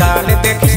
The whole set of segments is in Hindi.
काल देखिस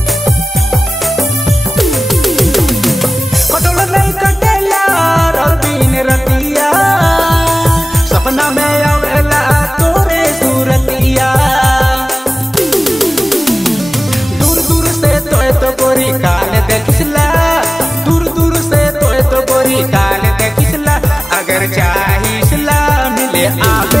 चरचाही इस्लाम ले आवे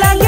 লাগে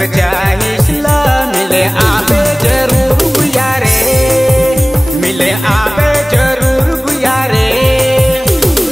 अगर चाहिस मिले आवे ज़रूर भैया रे मिले आवे ज़रूर भैया रे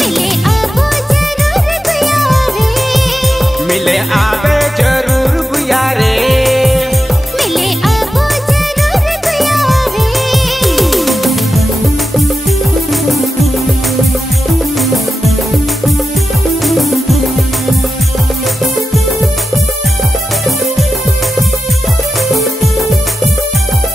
मिले आवे ज़रूर भैया रे मिले आवे